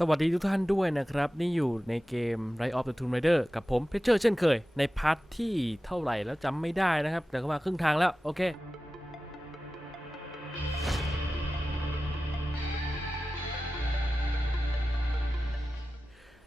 สวัสดีทุกท่านด้วยนะครับ นี่อยู่ในเกม Rise of the Tomb Raider กับผมเพชเชอร์เช่นเคย ในพาร์ทที่เท่าไหร่แล้วจำไม่ได้นะครับ แต่ก็มาครึ่งทางแล้ว โอเค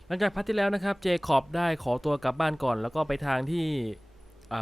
หลังจากพาร์ทที่แล้วนะครับ เจคอบได้ขอตัวกลับบ้านก่อน แล้วก็ไปทางที่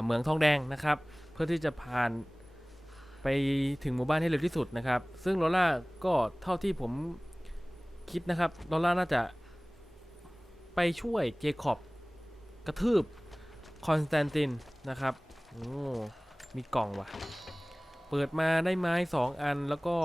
เหมืองทองแดงนะครับ เพื่อที่จะผ่านไปถึงหมู่บ้านให้เร็วที่สุดนะครับ ซึ่งโรล่าก็เท่าที่ผม คิดนะครับลอร่าน่าจะไปช่วยเจคอบกระทืบคอนสแตนตินนะครับโอ้มีกล่องว่ะ เปิดมาได้ไม้สองอันแล้วก็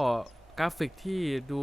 กราฟิกที่ดู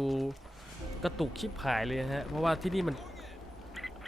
กระตุกชิบหายเลยนะฮะ เพราะว่าที่นี่มัน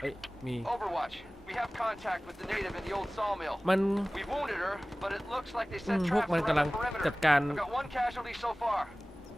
เอ้ย มี Overwatch, we have contact with the native in the old sawmill. มัน We wounded her, but it looks like they อื set มพวก traps มัน around กำลัง the perimeter. จัดการ I've got one casualty so far.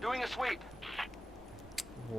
Doing a sweep. โห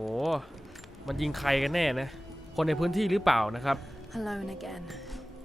มันยิงใครกันแน่นะ คนในพื้นที่หรือเปล่านะครับ Alone again.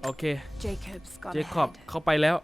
โอเค Jacob's gone เจคอบ ahead. เข้าไปแล้ว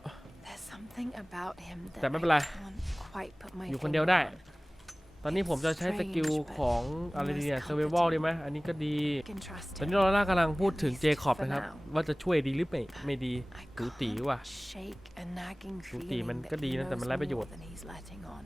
There's something about him that แต่ไม่เป็นไร I can't quite put my อยู่คนเดียวได้ finger ตอนนี้ผมจะใช้สกิลของอะไรดีเนี่ยเซเวอลดีไหมอันนี้ก็ดี on. Can trust ตอน him. นี้เราล่ากำลังพูดถึงเจคอบนะครับ ว่าจะช่วยดีหรือไม่ไม่ดี I สูตี can't ว่ะ shake a nagging สูตี feeling มันก็ that ดี he นะแต่มัน knows ไร้ประโยชน์ more than he's letting on.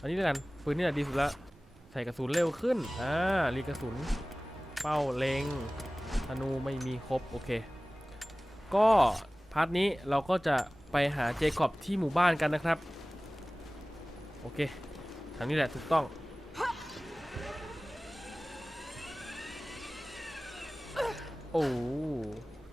อันนี้แล้วกันปืนนี่แหละดีสุดละ ใส่กระสุนเร็วขึ้น อ่า รีกระสุน เป้าเลงธนูไม่มีครบ โอเค ก็พาร์ทนี้เราก็จะไปหาเจคอบที่หมู่บ้านกันนะครับ โอเค ทางนี้แหละถูกต้อง โอ้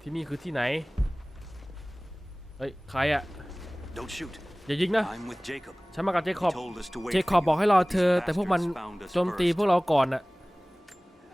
ที่นี่คือที่ไหน เฮ้ย ใครอะ Don't shoot. อย่ายิงนะ I'm with Jacob. ฉันมากับเจคอบ He told us to wait เจ for คอบ you. บอกให้รอเธอ These แต่พวกมัน bastards found us โจมตี first. พวกเราก่อนน่ะ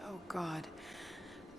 Oh God.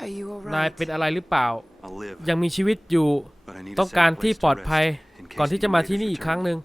Are you นาย alright? เป็นอะไรหรือเปล่า I'll live, ยังมีชีวิตอยู่ but I need a ต้อง safe การที่ place ปลอด to ภัย rest in case ก่อนที่ the จะมา invaders ที่นี่อีก return. ครั้งหนึ่ง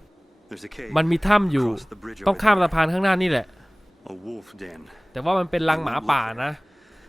There's a cave มันมีถ้ำอยู่ across the bridge ต้อง over ข้าม there. สะพานข้างหน้านี่แหละ A wolf den, แต่ว่ามันเป็นรังหมาป่านะ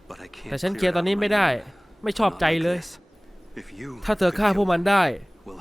but I can't แต่ฉัน clear เคลียร์ it ตอนนี้ out ไม่ right ได้ now. ไม่ชอบ Not ใจ like เลย this. If you ถ้าเธอ could ฆ่า kill พวกมัน me, ได้ we'll have a ตร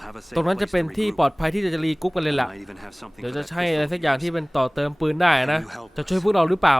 ง safe นั้นจะ place เป็น to ที่ regroup. ปลอดภัยที่จะรีกรุ๊ปกันเลย I ล่ะ might even have something เดี๋ยว for จะ that ใช่อะไร pistol สักอย่าง you ที่ used. เป็นต่อเติมปืนได้นะ Can you help จะช่วย us? พวกเราหรือเปล่า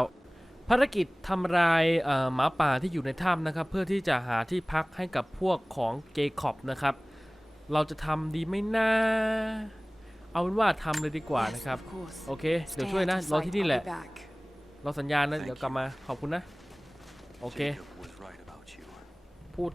ภารกิจทำลายเอ่อหมาป่าที่อยู่ในถ้ำนะครับ เพื่อที่จะหาที่พักให้กับพวกของเจคอบนะครับ เราจะทำดีไหมนะเอาเป็นว่าทำเลยดีกว่า Yes, นะครับ of course. โอเค เดี๋ยว Stay ช่วย out นะ of รอ sight, ที่นี่ I'll แหละ be back. เราสัญญาณนะ Thank เดี๋ยว you. กลับมา ขอบคุณนะ โอเค Jacob was right about you. พูด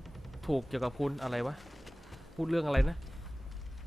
ถูกเกี่ยวกับคุณอะไรวะ พูดเรื่องอะไรนะ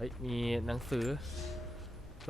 เฮ้ยมีหนังสือ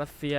รัสเซีย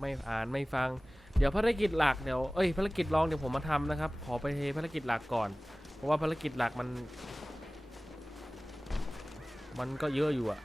ไม่อ่านไม่ฟัง เดี๋ยวภารกิจหลักเดี๋ยวเอ้ยภารกิจรองเดี๋ยวผมมาทำนะครับ ขอไปเทภารกิจหลักก่อน เพราะว่าภารกิจหลักมัน มันก็เยอะอยู่อะ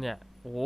เนี่ยโอ้โห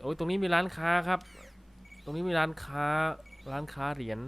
โอ้ยตรงนี้มีร้านค้าครับ ตรงนี้มีร้านค้าร้านค้าเหรียญ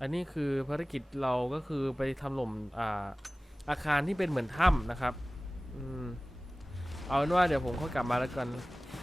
อันนี้คือภารกิจเราก็คือไปทำหล่มอ่าอาคารที่เป็นเหมือนถ้ำนะครับ อืม เอาเป็นว่าเดี๋ยวผมเข้ากลับมาแล้วกัน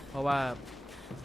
เพราะว่า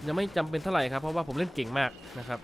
ยังไม่จำเป็นเท่าไหร่ครับ เพราะว่าผมเล่นเก่งมากนะครับ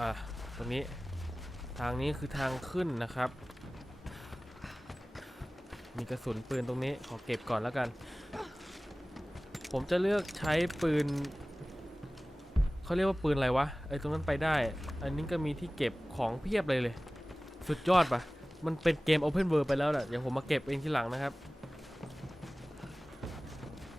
อะตรงนี้ทางนี้คือทางขึ้นนะครับ มีกระสุนปืนตรงนี้ขอเก็บก่อนแล้วกัน ผมจะเลือกใช้ปืนเขาเรียกว่าปืนอะไรวะไอ้ตรงนั้นไปได้ อันนี้ก็มีที่เก็บของเพียบเลยเลย สุดยอดปะ มันเป็นเกม Open World ไปแล้วแหละเดี๋ยวผมมาเก็บเองทีหลังนะครับ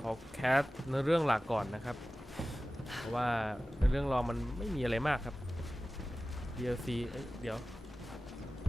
ขอแคสเนื้อเรื่องหลักก่อนนะครับ เพราะว่าในเรื่องรอมันไม่มีอะไรมากครับ DLC เอ้ยเดี๋ยว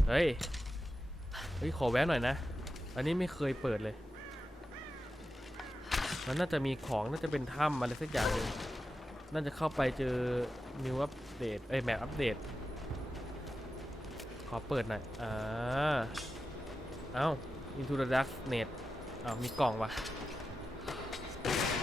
เฮ้ย เฮ้ย ขอแวะหน่อยนะ อันนี้ไม่เคยเปิดเลย มันน่าจะมีของน่าจะเป็นถ้ำอะไรสักอย่างหนึงน่าจะเข้าไปเจอ New Update เอ้ย Map Update ขอเปิดหน่อย อ่า เอ้า Into the Darknet อ้าวมีกล่องวะ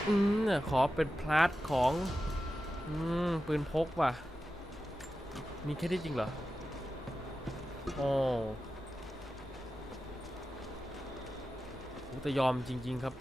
อืมขอเป็นพลาสของ อืม ปืนพกว่ะ มีแค่นี้จริงเหรอ โอ้โหแต่ยอมจริง ๆ ครับ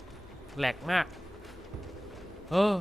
แหลกมาก เออ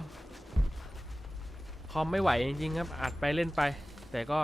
คอมไม่ไหวจริง ๆ ครับ อัดไปเล่นไป แต่ก็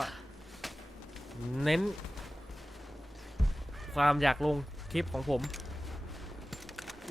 เน้น ความอยากลงคลิปของผม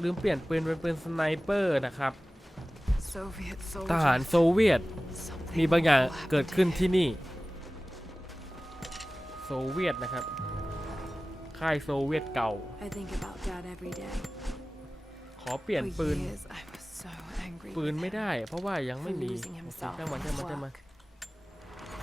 ลืมเปลี่ยนปืนเป็นปืนสไนเปอร์นะครับ Soviet ทหาร soldiers. โซเวียต Something มีบางอย่างเกิดขึ้นที่นี่ โซเวียตนะครับ ค่ายโซเวียตเก่า I think about Dad every day. ขอเปลี่ยน For ปืน years, I was so angry ปืน with ไม่ him ได้ เพราะว่ายัง for ไม่มี losing โอเค himself ช่างมัน in ช่างมัน his ช่างมัน work.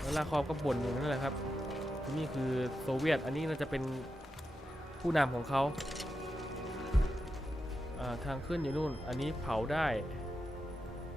แล้วลาคอมก็บ่นอยู่นั่นแหละครับที่นี่คือโซเวียต อันนี้น่าจะเป็น ผู้นำของเขาอ่าทางขึ้นอยู่นู่น อันนี้เผาได้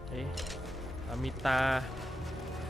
เอ๊ะอ่ามีตา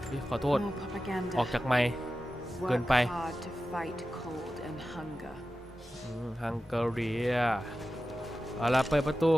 เอ๊ะขอโทษ More propaganda. ออกจากไมค์ Work gun bay. hard to fight cold and hunger. ฮังการีเอาละเปิดประตู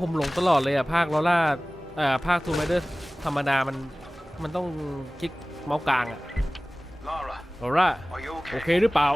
ผมหลงตลอดเลยอะ ภาคลอล่าอ่าภาคทูมเดอร์ธรรมดามัน มันต้องคลิกเมาส์กลางอะ Lara, ลอล่า are you โอเคหรือเปล่า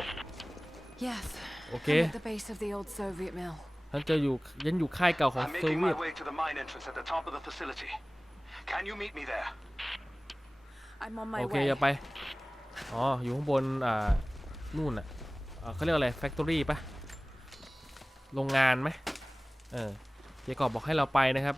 Yes. โอเค I'm at the base of the old Soviet mill. ฉันจะอยู่ยันอยู่ค่ายเก่าของ I'm โซ making เวีย my ต way to the mine entrance at the top of the facility. Can you meet me there? I'm on my โอเค way. อย่าไป อ๋อ อยู่ข้างบน อ่า นู่นอะอ่าเขาเรียกอะไร แฟคทอรี่ปะโรงงานไหมเออเจกอบบอกให้เราไปนะครับ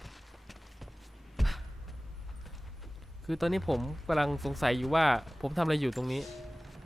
คือตอนนี้ผมกำลังสงสัยอยู่ว่าผมทำอะไรอยู่ตรงนี้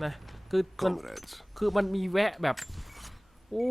นะ คือมัน Comrades, คือมันมีแวะแบบ โอ้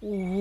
โอ้โห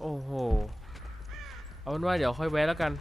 โอ้โห เอาเป็นว่าเดี๋ยวค่อยแวะแล้วกัน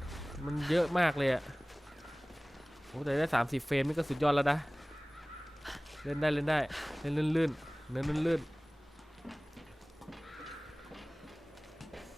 มันเยอะมากเลยอะโอ้แต่ได้สามสิบเฟรมนี่ก็สุดยอดแล้วนะ เล่นได้เล่นได้ เล่นลื่นๆเนื้อลื่นๆ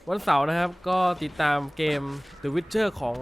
วันเสาร์นะครับก็ติดตามเกม The Witcher ของ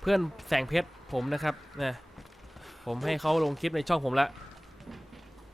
เพื่อนแสงเพชรผมนะครับนะผมให้เขาลงคลิปในช่องผมละ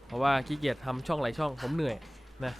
เพราะว่าขี้เกียจทำช่องหลายช่องผมเหนื่อยนะ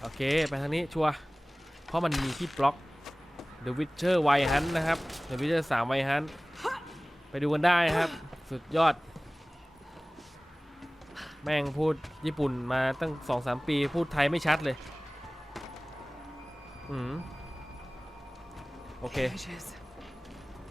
โอเคไปทางนี้ชัวร์เพราะมันมีที่บล็อก The Witcher ไวฮันนะครับ The Witcher 3ไวฮันไปดูกันได้นะครับ สุดยอด แม่งพูดญี่ปุ่นมาตั้ง 2-3 ปีพูดไทยไม่ชัดเลย อืมโอเค Cages.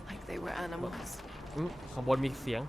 Like they were animals. อืมข้างบนมีเสียง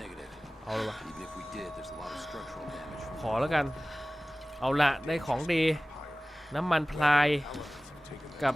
negative. เอาเลยวะ Even if we did, there's a lot of structural damage. ขอแล้วกัน เอาละได้ของดี น้ำมันพลายกับ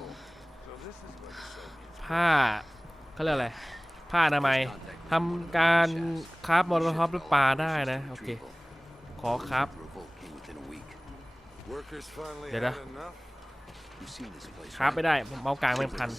ผ้าเขาเรียกอะไร ผ้าอนามัยทำการคราฟมอลท็อปหรือปลาได้นะ โอเค ขอครับ Revolt came within a week. Workers finally Did had I? enough. You've seen this place, คราฟ right? ไม่ได้ผมเมาส์กลางเป็นพัน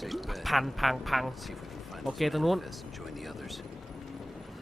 พันพังพัง See if we can find Okay, those ตรงนู้น manifests and join the others.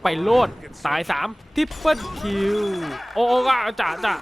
ไปโลดตายสามทิปเปิลคิวโอ้โอ้อะจ่าจ่า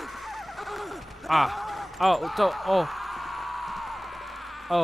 อะเอาเจ้าโอ้โอ้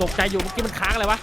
ตกใจอยู่เมื่อกี้มันค้างอะไรวะ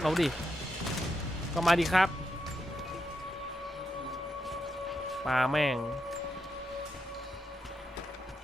เราดิก็มาดิครับปาแม่ง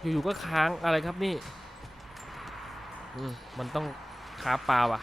อยู่ๆก็ค้างอะไรครับนี่ มมันต้องค้าปลาว่ะ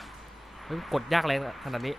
กดยากเลยขนาดนี้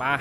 ปลา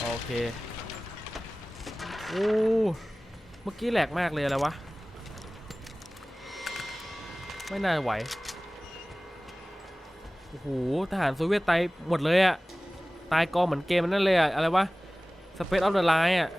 โอเคโอ้เมื่อกี้แหลกมากเลยอะไรวะ ไม่น่าไหว โอ้โห ทหารโซเวียตตายหมดเลยอะตายกองเหมือนเกมนั่นเลยอะอะไรวะ Space of the Line อะ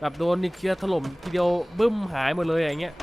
แบบโดนนิเคลียร์ถล่มทีเดียวบึ้มหายหมดเลยอย่างเงี้ย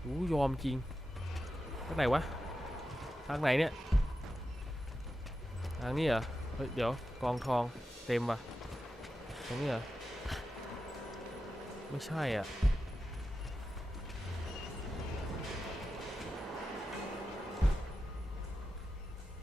โอ้ยอมจริงทางไหนวะ ทางไหนเนี่ย ทางนี้เหรอ เฮ้ยเดี๋ยวกองทองเต็มว่ะ ตรงนี้เหรอ ไม่ใช่อะ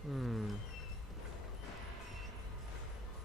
อืม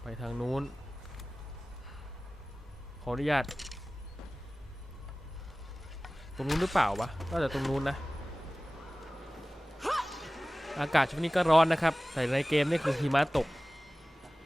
ไปทางนู้น ขออนุญาต ตรงนู้นหรือเปล่าวะน่าจะตรงนู้นนะ อากาศช่วงนี้ก็ร้อนนะครับแต่ในเกมนี่คือหิมะตก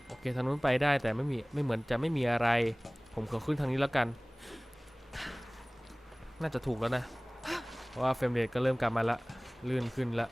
โอเคทางนู้นไปได้แต่ไม่มีไม่เหมือนจะไม่มีอะไร ผมขอขึ้นทางนี้แล้วกัน น่าจะถูกแล้วนะ เพราะว่าเฟรมเรทก็เริ่มกลับมาละลื่นขึ้นละ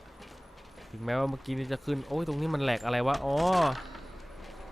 ถึงแม้ว่าเมื่อกี้นี่จะขึ้น โอ้ยตรงนี้มันแหลกอะไรวะ อ๋อ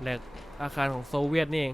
แหลกอาคารของโซเวียตนี่เอง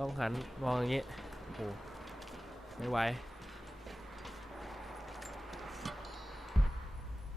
ต้องหันมองอย่างนี้โอ้โหไม่ไหว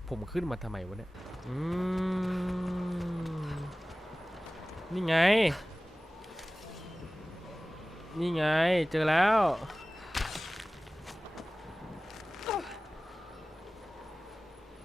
ผมขึ้นมาทำไมวะเนี่ยอืมนี่ไง นี่ไง เจอแล้ว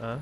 เออ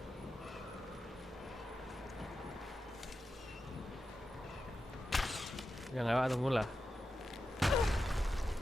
ยังไงวะตรงนู้นเหรอ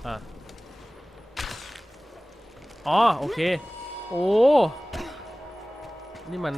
อะอ๋อ โอเค โอ้ นี่มัน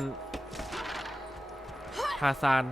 ทาซาน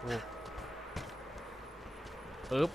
โอ้ปึ๊บ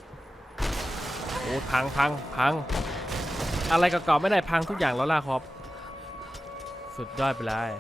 โอ้พังพังพัง อะไรก็กอบไม่ได้พังทุกอย่างแล้วล่ะครับ สุดยอดไปเลย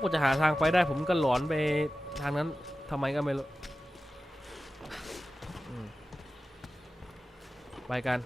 พวกจะหาทางไปได้ผมก็หลอนไปทางนั้นทำไมก็ไม่รู้อืม ไปกัน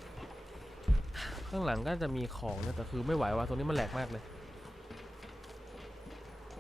ข้างหลังก็จะมีของนะแต่คือไม่ไหวว่ะตรงนี้มันแหลกมากเลย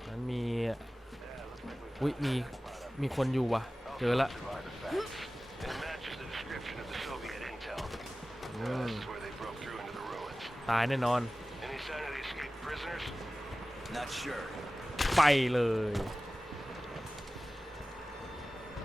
นั้นมีอุ้ยมีมีคนอยู่ว่ะ เจอละตายแน่นอน ไปเลย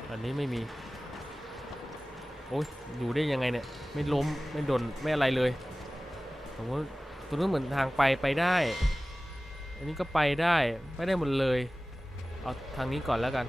อันนี้ไม่มี โอ้ยอยู่ได้ยังไงเนี่ย ไม่ล้มไม่โดนไม่อะไรเลยผมว่าตัวนู้นเหมือนทางไปไปได้ อันนี้ก็ไปได้ไม่ได้หมดเลย เอาทางนี้ก่อนแล้วกัน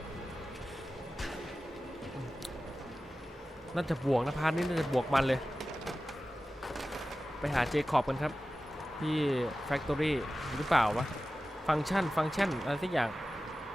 น่าจะบวกนะพาร์ทนี้น่าจะบวกมันเลย ไปหาเจคอบกันครับ ที่แฟคทอรี่หรือเปล่าวะ ฟังก์ชัน ฟังก์ชันอะไรสักอย่าง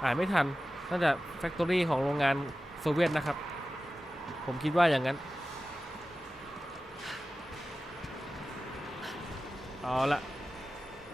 อ่านไม่ทัน น่าจะแฟคทอรี่ของโรงงานโซเวียตนะครับ ผมคิดว่าอย่างนั้น เอาละ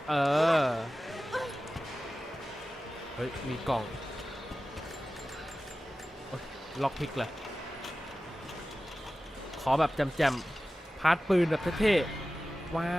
เออ เฮ้ย มีกล่องอล็อกพิกเลยขอแบบจมๆพาร์ทปืนแบบเท่ๆ ว้า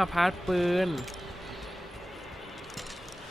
วพาร์ทปืน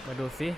มาดูสิ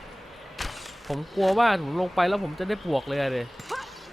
ผมกลัวว่าผมลงไปแล้วผมจะได้บวกเลยเลย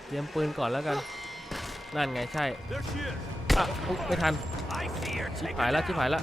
เตรียมปืนก่อนแล้วกัน นั่นไงใช่อะอุ๊ยไม่ทันชิบหายแล้วชิบหายแล้ว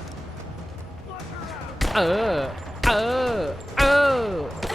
เออ เออ เออ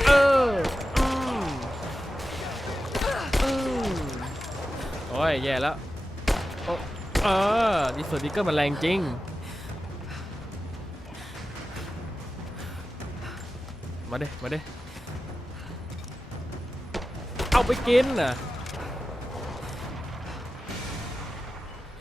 เอออืมอืมโอ้ยแย่แล้วโอ้เออดิสโซดิเกอร์มันแรงจริงมาเด้มาเด้เอาไปกินน่ะ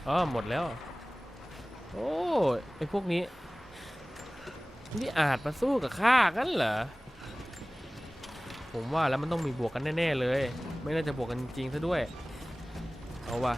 อ๋อหมดแล้ว โอ้ยไอพวกนี้ นี่อาจมาสู้กับข้ากันเหรอ ผมว่าแล้วมันต้องมีบวกกันแน่ๆเลย ไม่น่าจะบวกกันจริงซะด้วย เอาว่ะ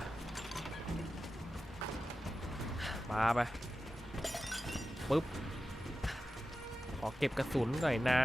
มาไปปึ๊บขอเก็บกระสุนหน่อยนะ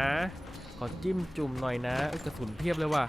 ขอจิ้มจุ่มหน่อยนะกระสุนเพียบเลยว่ะ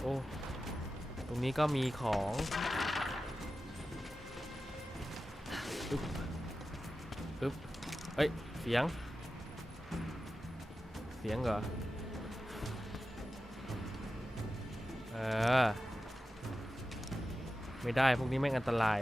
โอ้ ตรงนี้ก็มีของ เอ้ย เสียง เสียงเหรอ เออ ไม่ได้พวกนี้แม่งอันตราย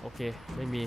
โอเค ไม่มี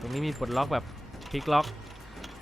ตรงนี้มีปลดล็อกแบบพลิกล็อก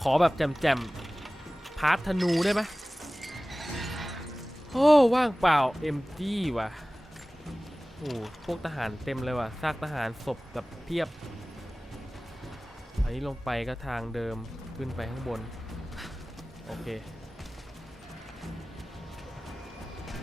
ขอแบบแจมๆพาร์ทธนูได้ไหมโอ้ว่างเปล่าเอ็มตี้ว่ะโอ้พวกทหารเต็มเลยว่ะซากทหารศพแบบเพียบ อันนี้ลงไปก็ทางเดิมขึ้นไปข้างบน โอเค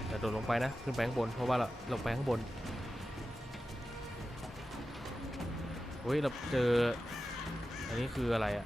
แต่โดดลงไปนะ ขึ้นไปข้างบน เพราะว่าเราลงไปข้างบนเฮ้ยเราเจอ อันนี้คืออะไรอะ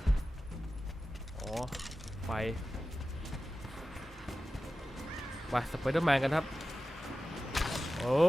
อ๋อ ไฟ ไปสไปเดอร์แมนกันครับ โอ้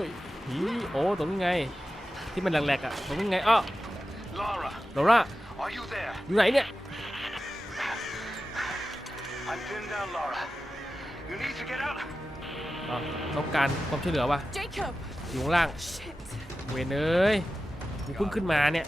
ยหีโอ้ตรงนี้ไง ที่มันแหลกๆอะ ตรงนี้ไงอ้อ Lara, โดรา are you there? อยู่ไหนเนี่ย I'm pinned down, Lara. You need to get out. อ๋อต้องการความช่วยเหลือวะ Jacob! อยู่ข้างล่าง Shit! เวนเอ้ยกูเพิ่งขึ้นมาเนี่ย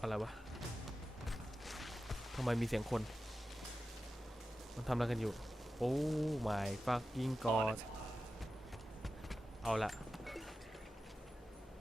อะไรวะทำไมมีเสียงคน มันทำอะไรกันอยู่ โอ้ my fucking god เอาละ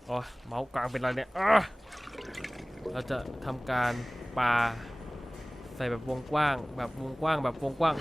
โอ้ยเมาส์กลางเป็นไรเนี่ยเราจะทำการปาใส่แบบวงกว้าง แบบวงกว้างแบบวงกว้าง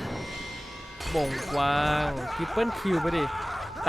บ่งกว้างทิปเปิลคิวไปดิ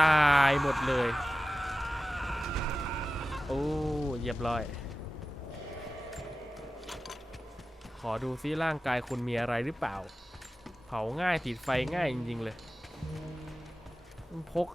ตายหมดเลย โอ้เยียบร้อย ขอดูซิร่างกายคุณมีอะไรหรือเปล่า เผาง่ายติดไฟง่ายจริง ๆ เลย พก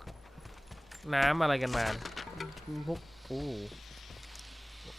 น้ำอะไรกันมาพก โอ้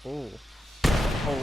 โอ้โอ้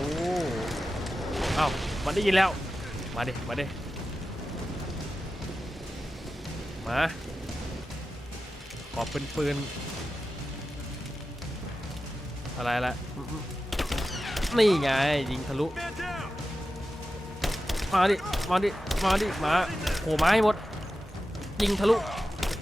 เอ้ามันได้ยินแล้ว มาดิ มาดิ มา ขอปืนปืน อะไรละนี่ไง ยิงทะลุ มาดิ มาดิ มาดิ มาโผล่มาให้หมด ยิงทะลุ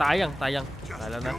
ตายยัง ตายยัง ตายแล้วนะ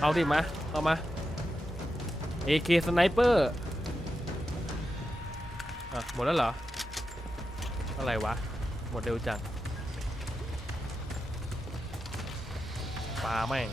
เอาดิมา เอามา AK Sniper อะหมดแล้วเหรอ อะไรวะ หมดเร็วจังปลาแม่ง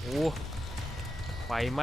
โอ้ไฟไหม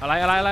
อะไรอะไรอะไร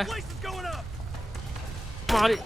มาดิ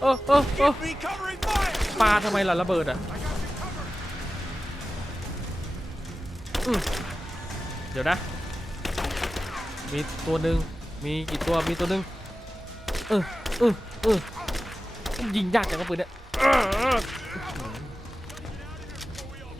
เออเออเออปลาทำไมล่ะระเบิดอะอืม ดี๋ยวนะ มีตัวหนึ่งมีกี่ตัว มีตัวหนึ่งเออเออเออยิงยากจังกระปืนเนี่ย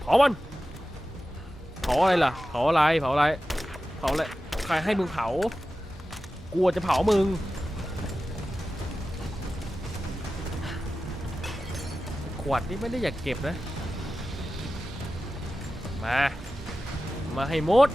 เผามันเผาอะไรล่ะเผาอะไรเผาอะไรเผาอะไรใครให้มึงเผากลัวจะเผามึงขวดนี่ไม่ได้อยากเก็บนะ มา มาให้หมด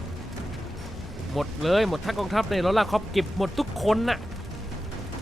หมดเลยหมดทั้งกองทัพเลยแล้วล่ะครับเก็บหมดทุกคนน่ะ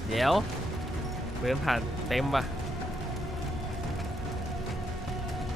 เดี๋ยวเดินผ่านเต็มป่ะ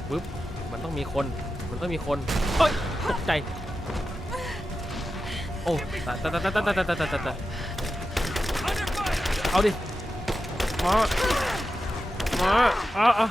ปึ๊บมันต้องมีคน มันต้องมีคนเฮ้ยตกใจ โอ้ตายตายตายตายตายตายตายตายเอาดิ มา มาอะอะ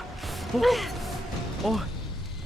โอ้โอ้ย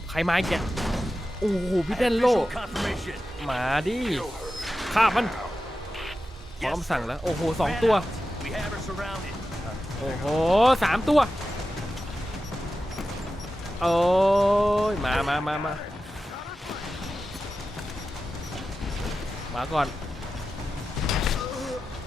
ใครมาอีกเนี่ยโอ้โหพี่เดนโลมาดิ ฆ่ามันพร้อมสั่งแล้ว โอ้โหสองตัว โอ้โหสามตัว โอ้ยมามามามามาก่อน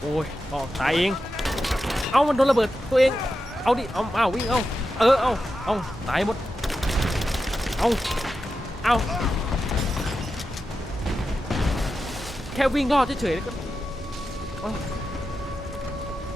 โอ้ยอ๋อตายเอง เอามันโดนระเบิดตัวเอง เอาดิ เอาเอาวิ่ง เอา เออ เอา เอา ตายหมด เอา เอา แค่วิ่งรอดเฉยๆแล้วก็อ้า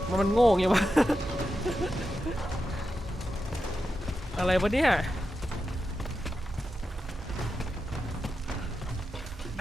มันมันโง่ไงวะ อะไรวะเนี่ย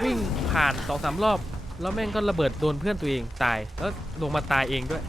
วิ่งผ่านสองสามรอบ แล้วแม่งก็ระเบิดโดนเพื่อนตัวเองตาย แล้วลงมาตายเองด้วย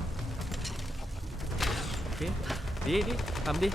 โอเคดีดีทำดิ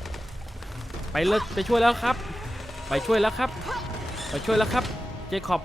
ไปเลยไปช่วยแล้วครับ ไปช่วยแล้วครับ ไปช่วยแล้วครับ เจคอบ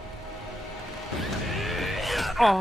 อ๋อ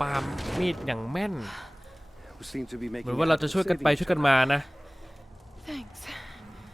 ปาล์มมีดอย่างแม่น We seem to be เห making มือนว่าเราจะช่วยกันไปช่วยกันมานะ Thanks.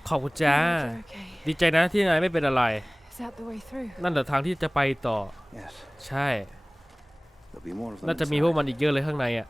ขอบคุณจ้า You're okay. ดีใจนะที่นายไม่เป็นอะไร Is that the way through? นั่นแหละทางที่จะไปต่อ Yes, ใช่ there'll be more of them น่าจะมีพวก inside. มันอีกเยอะเลยข้างในอะ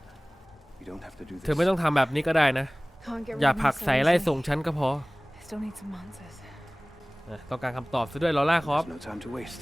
You don't have to do เธอไม่ this. ต้องทำแบบนี้ก็ได้นะ Can't get อย่า rid of ผลัก him ใส่ so ไล่ easily. ส่งฉันก็พอ I still need some answers. เออต้องการคำตอบซะด้วยลอล่าครับ There's no time to waste.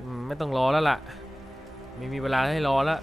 อืมไม่ต้องรอแล้วล่ะ ไม่มีเวลาให้รอแล้ว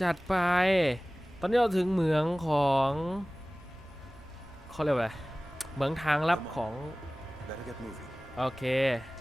จัดไป ตอนนี้เราถึงเหมืองของเขาเรียกว่าอะไรเหมืองทางลับของ Better get moving. โอเค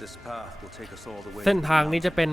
This path will take us all the way เส้น to the ทางนี้ mountains. จะเป็น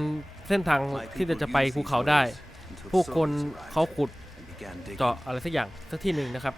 เส้นทาง My ที่ people จะไป used ภู these เขาได้ roads until ผู้ the คน soldiers เขา arrived ขุด and began digging. เจาะอะไรสักอย่างสักที่หนึ่งนะครับ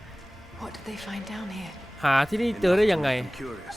What did they find down here? หาที่นี่เจอได้ยังไง I'm curious.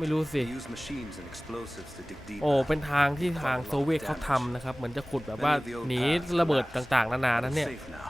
ไม่รู้สิ They use machines and explosives to dig deeper. โอ้ เป็นทางที่ทางโซเวียตเขาทำนะครับ เหมือนจะขุดแบบว่าหนีระเบิดต่างๆ นานา But นั้น it's เนี่ย safe now.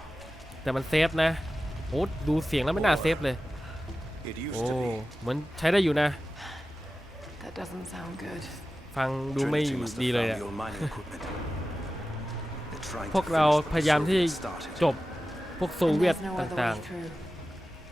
แต่มันเซฟนะ โอ้ดูเสียงแล้วไม่น่าเซฟเลย It โอ้ used to be. เหมือนใช้ได้อยู่นะ That doesn't sound good. ฟังดูไม่ Trinity must have ดีเลย found อะ the old mining equipment. They're trying พวก to เรา finish what พยายามที่ the Soviets started. จบพวกโซ And เวียต there's no other ต่าง way through.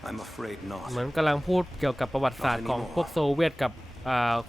I'm afraid ๆ not. เหมือนกำลังพูดเกี่ยวกับประวัติศาสตร์ของพวกโซเวียตกับอ่า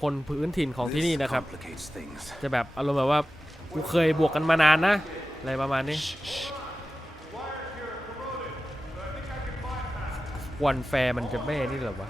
คนพื้นถิ่นของที่นี่นะครับ จะแบบอารมณ์แบบว่ากูเคยบวกกันมานานนะ อะไรประมาณนี้วันแฟร์มันจะแม่นี่หรอวะ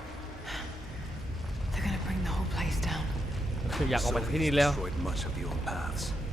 อยากออกมาที่นี่แล้ว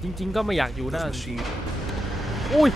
จริง ๆ ก็ไม่อยากอยู่นะอุ้ย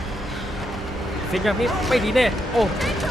สิ่งอย่างนี้ไม่ดีแน่ โอ้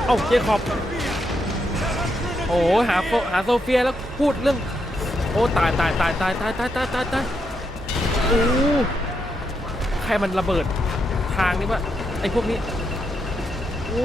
โอ้เจคอบ โอ้หาหาโซเฟียแล้วพูดเรื่อง อ้ตายตายตายตายตายตายตายตายตายโอ้ใครมันระเบิดทางนี้วะไอ้พวกนี้โอ้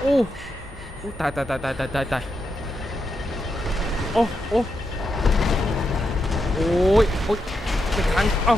โอ้โอ้ตายตายตายตายตายตายตายโอ้โอ้โอ้ยโอ้ยไปทางเอ้า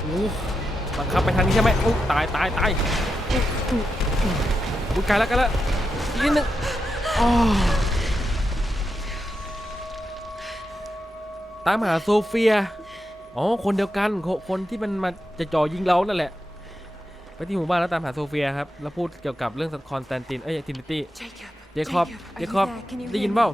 โอ้บังคับไปทางนี้ใช่ไหมโอ้ตายตายตายอู้อู้อู้อู้ไกลแล้วไกลแล้วอีกนิดนึงอ๋อ ตามหาโซเฟีย อ๋อ คนเดียวกันคคนที่มันมาจะจ่อยิงเรานั่นแหละ ไปที่หมู่บ้านแล้วตามหาโซเฟียครับ แล้วพูดเกี่ยวกับเรื่องคอนสแตนติน เอ้ยทินิตี้ Jacob. เจคอบ Jacob, เจ are คอบ you there? Can you ได้ hear ยิน me? เปล่า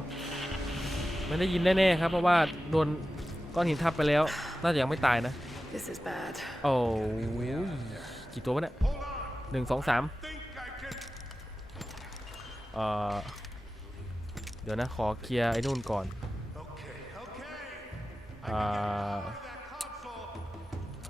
ไม่ได้ยินแน่ๆครับ เพราะว่าโดนก้อนหินทับไปแล้ว น่าจะยังไม่ตายนะ This is bad. โอ้ยกี่ตัววะเนี่ยหนึ่งสองสามเอ่อเดี๋ยวนะ ขอเคลียร์ไอ้นู่นก่อนอ่า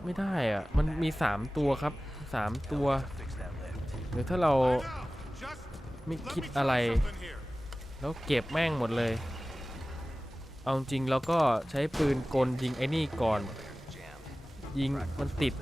ไม่ได้อะมันมีสามตัวครับสามตัวเดี๋ยวถ้าเราไม่คิดอะไร แล้วเก็บแม่งหมดเลย เอาจริงแล้วก็ใช้ปืนกลยิงไอ้นี่ก่อน ยิงมันติด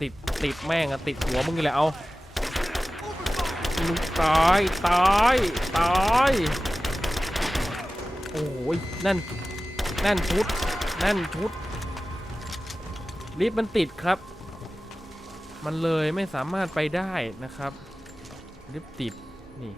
ติดติดแม่งอะติดหัวมึงนี่แหละเอาตายตายตาย โอ้ยนั่น นั่นชุด นั่นชุดลิฟต์มันติดครับ มันเลยไม่สามารถไปได้นะครับลิฟต์ติดนี่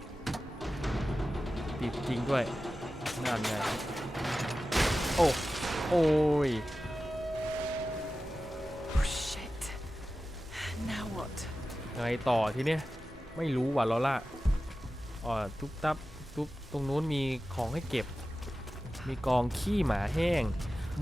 ติดจริงด้วยนั่นไงโอ้โอ้ย Oh shit. Now what? ไงต่อทีเนี้ยไม่รู้ว่ะลอล่าอ๋อทุบตับทุบตรงนู้นมีของให้เก็บ มีกองขี้หมาแห้ง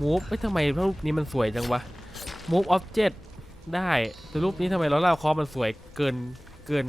มูฟเอ้ยทำไมรูปนี้มันสวยจังวะมูฟออบเจกต์ได้แต่รูปนี้ทำไมล้อล่าคอมันสวยเกินเกิน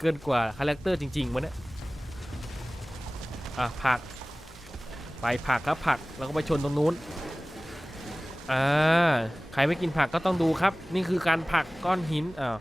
เกินกว่าคาแรคเตอร์จริงๆวะเนี่ยอะผักไปผักครับผักแล้วก็ไปชนตรงนู้นอ่าใครไม่กินผักก็ต้องดูครับ นี่คือการผักก้อนหินอ้าว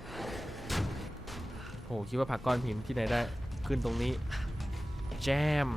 โหคิดว่าผักก้อนหินที่ไหนได้ขึ้นตรงนี้ แจม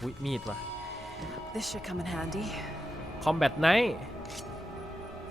อุ้ยมีดว่ะ คอมแบทไนท์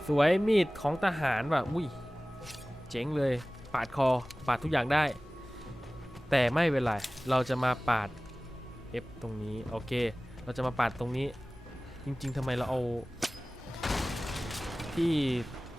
สวยมีดของทหารว่ะอุ้ยเจ๋งเลยปาดคอปาดทุกอย่างได้ แต่ไม่เป็นไรเราจะมาปาด F ตรงนี้โอเค เราจะมาปาดตรงนี้ จริง ๆทำไมเราเอาที่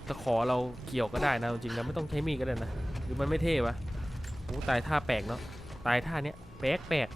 ตะขอเราเกี่ยวก็ได้นะจริงๆแล้วไม่ต้องใช้มีดก็ได้นะหรือมันไม่เท่ปะโอ้ตายท่าแปลกเนาะตายท่าเนี้ยแปลกแปลก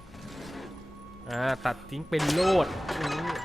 อ่าตัดทิ้งเป็นโลด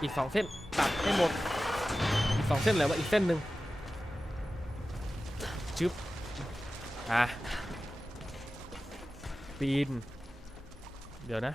อีกสองเส้น ตัดให้หมด อีกสองเส้นแล้วว่าอีกเส้นหนึ่งชึบอะปีน เดี๋ยวนะ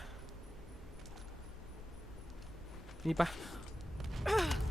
นี่ปะ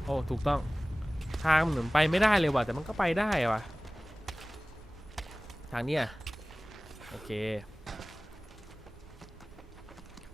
โอ้ถูกต้อง ทางมันเหมือนไปไม่ได้เลยว่ะ แต่มันก็ไปได้ว่ะ ทางเนี้ยโอเค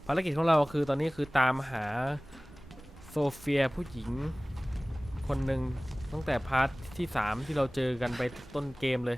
ภารกิจของเราคือตอนนี้คือตามหา เฟียผู้หญิงคนหนึ่งตั้งแต่พาร์ทที่ 3 ที่เราเจอกันไปต้นเกมเลย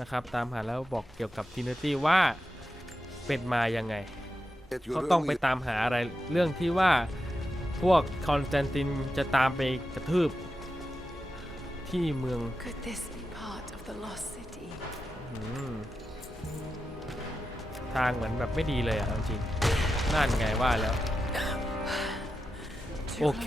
นะครับ ตามหาแล้วบอกเกี่ยวกับทินตี้ว่าเป็นมายังไง เขาต้องไปตามหาอะไรเรื่องที่ว่าพวกคอนสแตนตินจะตามไปกระทืบ ที่เมือง Could this be part of the lost city? อืมทางเหมือนแบบไม่ดีเลยอะเอาจริง นั่นไงว่าแล้ว Too โอเค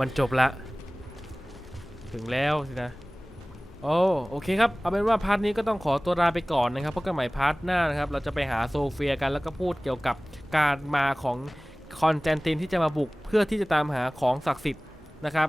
มันจบละ ถึงแล้วสินะ โอ้โอเคครับ เอาเป็นว่าพาร์ทนี้ก็ต้องขอตัวลาไปก่อนนะครับ พบกันใหม่พาร์ทหน้านะครับ เราจะไปหาโซเฟียกันแล้วก็พูดเกี่ยวกับการมาของคอนแตนตินที่จะมาบุกเพื่อที่จะตามหาของศักดิ์สิทธิ์นะครับ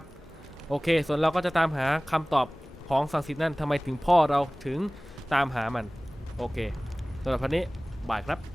โอเค ส่วนเราก็จะตามหาคำตอบของศักดิ์สิทธิ์นั่นทำไมถึงพ่อเราถึงตามหามัน โอเคสำหรับพาร์ทนี้บายครับ